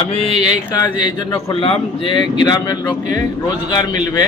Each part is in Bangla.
আমি এই কাজ এই জন্য করলাম যে গ্রামের লোকে রোজগার মিলবে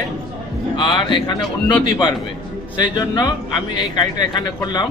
আর এখানে উন্নতি বাড়বে। সেই জন্য আমি এই কাজটা এখানে করলাম।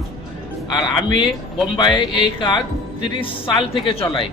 আর আমি বোম্বাইয়ে এই কাজ তিরিশ সাল থেকে চলাই।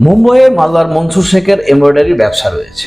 মুম্বইয়ে মালদার মনসুর শেখের এমব্রয়ডারির ব্যবসা রয়েছে।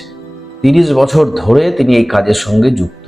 তিরিশ বছর ধরে তিনি এই কাজের সঙ্গে যুক্ত।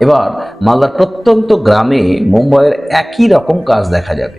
এবার মালদার প্রত্যন্ত গ্রামে মুম্বইয়ের একই রকম কাজ দেখা যাবে।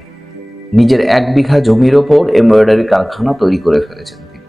নিজের এক বিঘা জমির ওপর এমব্রয়ডারি কারখানা তৈরি করে ফেলেছেন তিনি।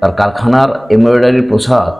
তার কারখানার এমব্রয়ডারি পোশাক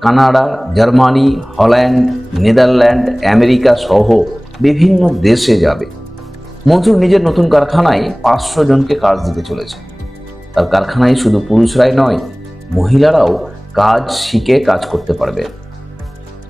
Canada, Germany, Holland, Netherland, America সহ বিভিন্ন দেশে যাবে। মনসুর নিজের নতুন কারখানায় পাঁচশো জনকে কাজ দিতে চলেছে। তার কারখানায় শুধু পুরুষরাই নয়, মহিলারাও কাজ শিখে কাজ করতে পারবে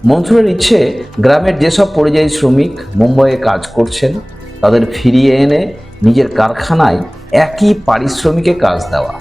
মনসুরের ইচ্ছে, গ্রামের যেসব পরিযায়ী শ্রমিক মুম্বাইয়ে কাজ করছেন, তাদের ফিরিয়ে এনে নিজের কারখানায় একই পারিশ্রমিকে কাজ দেওয়া।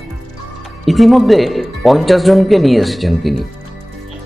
ইতিমধ্যে পঞ্চাশ জনকে নিয়ে এসেছেন তিনি।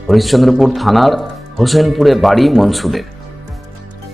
হরিশ্চন্দ্রপুর থানার হোসেনপুরে বাড়ি মনসুরের।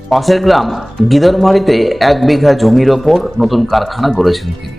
পাশের গ্রাম গিদরমারিতে এক বিঘা জমির ওপর নতুন কারখানা গড়েছেন তিনি।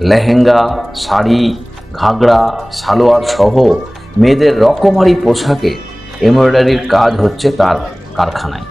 লেহেঙ্গা, শাড়ি, ঘাগরা, সালোয়ার সহ মেয়েদের রকমারি পোশাকে এমব্রয়ডারির কাজ হচ্ছে তার কারখানায়।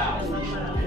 thousand.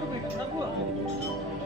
我。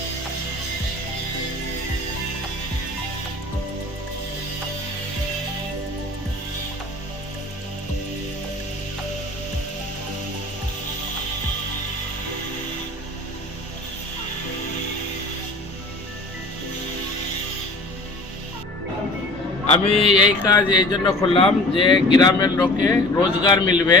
আমি এই কাজ এই জন্য করলাম যে গ্রামের লোকে রোজগার মিলবে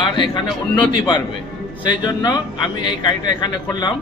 আর এখানে উন্নতি বাড়বে। সেই জন্য আমি এই কাজটা এখানে করলাম।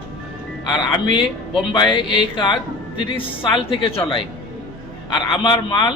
আর আমি বোম্বাইয়ে এই কাজ তিরিশ সাল থেকে চলাই। আর আমার মাল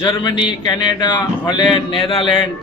জার্মানি কানাডা হল্যান্ড, নেদারল্যান্ড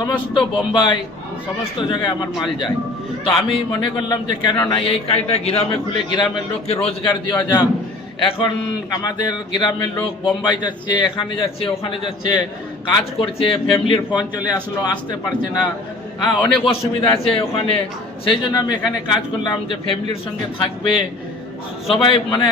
সমস্ত বোম্বাই, সমস্ত জায়গায় আমার মাল যায়। তো আমি মনে করলাম যে কেন না এই কাজটা গ্রামে খুলে গ্রামের লোককে রোজগার দেওয়া যাক এখন আমাদের গ্রামের লোক বোম্বাই যাচ্ছে, এখানে যাচ্ছে, ওখানে যাচ্ছে, কাজ করছে, ফ্যামিলির ফোন চলে আসলো, আসতে পারছে না। হ্যাঁ অনেক অসুবিধা আছে ওখানে। সেই জন্য আমি এখানে কাজ করলাম যে ফ্যামিলির সঙ্গে থাকবে। সবাই মানে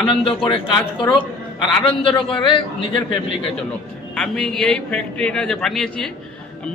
আনন্দ করে কাজ করুক আর আনন্দ করে নিজের ফ্যামিলিকে চলুক। আমি এই ফ্যাক্টরিটা যে বানিয়েছি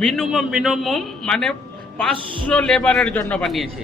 মিনিমাম মিনিমাম মানে পাঁচশো লেবারের জন্য বানিয়েছি।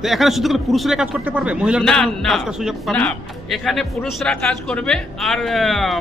তো এখানে শুধু করে পুরুষরা কাজ করতে পারবে? মহিলারা না না কাজ করার সুযোগ পাবে না। এখানে পুরুষরা কাজ করবে আর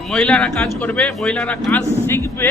মহিলারা কাজ করবে। মহিলারা কাজ শিখবে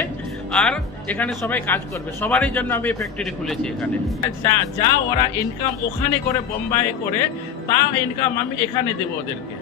আর এখানে সবাই কাজ করবে। সবারই জন্য আমি ফ্যাক্টরি খুলেছি এখানে। যা যা ওরা ইনকাম ওখানে করে বোম্বাইয়ে করে তা ইনকাম আমি এখানে দেবো ওদেরকে।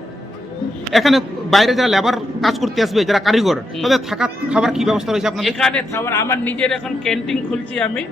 এখানে বাইরে যারা লেবার কাজ করতে আসবে যারা কারিগর তাদের থাকা খাবার কি ব্যবস্থা রয়েছে আপনার এখানে খাবার আমার নিজের এখন ক্যান্টিন খুলছি আমি।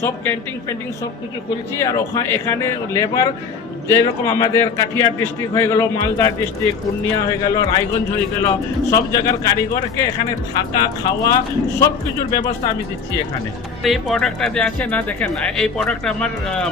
সব ক্যান্টিন ফ্যান্টিন সব কিছু খুলছি আর ওখানে এখানে লেবার যেরকম আমাদের কাঠিয়ার ডিস্ট্রিক্ট হয়ে গেল, মালদা ডিস্ট্রিক্ট পূর্ণিয়া হয়ে গেল, রায়গঞ্জ হয়ে গেল, সব জায়গার কারিগরকে এখানে থাকা, খাওয়া, সব কিছুর ব্যবস্থা আমি দিচ্ছি এখানে। এই প্রোডাক্টটা যে আছে না, দেখেন, এই প্রোডাক্ট আমার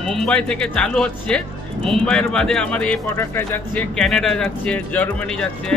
মুম্বাই থেকে চালু হচ্ছে। মুম্বাইয়ের বাদে আমার এই প্রোডাক্টটা যাচ্ছে ক্যানাডা যাচ্ছে জার্মানি যাচ্ছে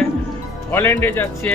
হল্যান্ডে যাচ্ছে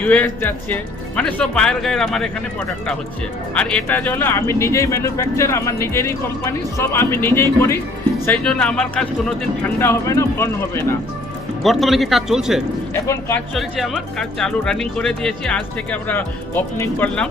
ইউএস যাচ্ছে মানে সব বাইরের গায়ের আমার এখানে প্রোডাক্টটা হচ্ছে। আর এটা যে হলো আমি নিজেই ম্যানুফ্যাকচার আমার নিজেরই কোম্পানি সব আমি নিজেই করি। সেই জন্য আমার কাজ কোনোদিন ঠান্ডা হবে না বন্ধ হবে না। বর্তমানে কি কাজ চলছে? এখন কাজ চলছে আমার কাজ চালু রানিং করে দিয়েছি আজ থেকে আমরা ওপেনিং করলাম।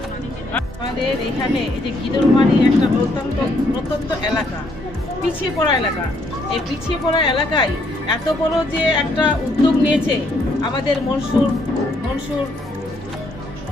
আমাদের এখানে এই যে গিদরমারি একটা প্রত্যন্ত প্রত্যন্ত এলাকা পিছিয়ে পড়া এলাকা। এই পিছিয়ে পড়া এলাকায় এত বড় যে একটা উদ্যোগ নিয়েছে আমাদের মনসুর মনসুর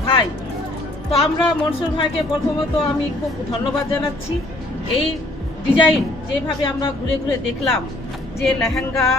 ভাই। তো আমরা মনসুর ভাইকে প্রথমত আমি খুব ধন্যবাদ জানাচ্ছি। এই ডিজাইন যেভাবে আমরা ঘুরে ঘুরে দেখলাম, যে লেহেঙ্গা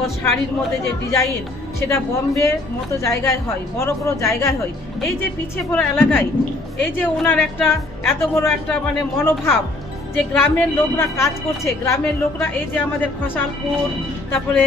ও শাড়ির মধ্যে যে ডিজাইন সেটা বম্বে মতো জায়গায় হয়, বড় বড় জায়গায় হয়। এই যে পিছিয়ে পড়া এলাকায়, এই যে ওনার একটা এত বড় একটা মানে মনোভাব যে গ্রামের লোকরা কাজ করছে, গ্রামের লোকরা এই যে আমাদের খসালপুর তারপরে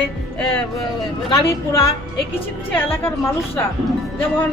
রানীপুরা, এই কিছু কিছু এলাকার মানুষরা, যেমন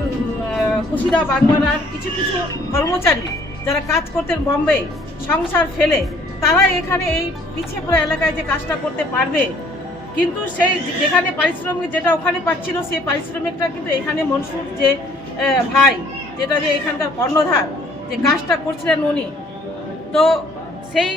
খুশিদা বাগমারার কিছু কিছু কর্মচারী যারা কাজ করতেন বম্বে সংসার ফেলে, তারা এখানে এই পিছিয়ে পড়া এলাকায় যে কাজটা করতে পারবে। কিন্তু সেই যেখানে পারিশ্রমিক যেটা ওখানে পাচ্ছিল, সেই পারিশ্রমিকটা কিন্তু এখানে মনসুর যে ভাই, যেটা যে এখানকার কর্ণধার, যে কাজটা করছিলেন উনি। তো সেই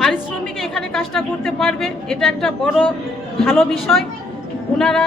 পারিশ্রমিকে এখানে কাজটা করতে পারবে, এটা একটা বড় ভালো বিষয়। ওনারা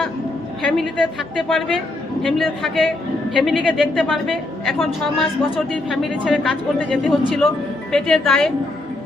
ফ্যামিলিতে থাকতে পারবে, ফ্যামিলিতে থাকে, ফ্যামিলিকে দেখতে পারবে। এখন ছ মাস, বছর দিন ফ্যামিলি ছেড়ে কাজ করতে যেতে হচ্ছিল পেটের দায়ে।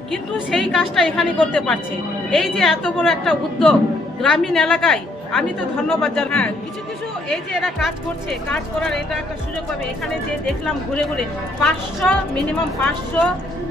কিন্তু সেই কাজটা এখানে করতে পারছে। এই যে এত বড় একটা উদ্যোগ গ্রামীণ এলাকায় আমি তো ধন্যবাদ জানাই। হ্যাঁ কিছু কিছু এই যে এরা কাজ করছে, কাজ করার এটা একটা সুযোগ পাবে। এখানে যে দেখলাম ঘুরে ঘুরে, পাঁচশো মিনিমাম পাঁচশো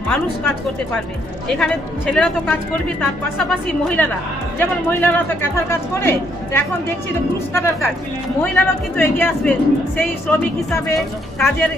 মানুষ কাজ করতে পারবে। এখানে ছেলেরা তো কাজ করবে, তার পাশাপাশি মহিলারা। যেমন মহিলারা তো ক্যাথার কাজ করে, তো এখন দেখছি যে ক্রুশ কাটার কাজ। মহিলারাও কিন্তু এগিয়ে আসবে। সেই শ্রমিক হিসাবে কাজের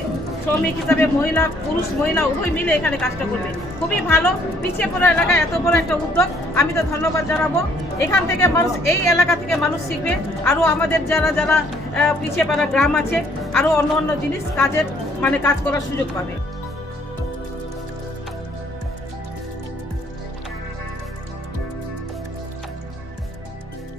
শ্রমিক হিসাবে মহিলা, পুরুষ, মহিলা উভয় মিলে এখানে কাজটা করবে। খুবই ভালো। পিছিয়ে পড়া এলাকায় এত বড় একটা উদ্যোগ। আমি তো ধন্যবাদ জানাব। এখান থেকে মানুষ, এই এলাকা থেকে মানুষ শিখবে। আরও আমাদের যারা যারা পিছিয়ে পড়া গ্রাম আছে, আরও অন্য অন্য জিনিস কাজের মানে কাজ করার সুযোগ পাবে।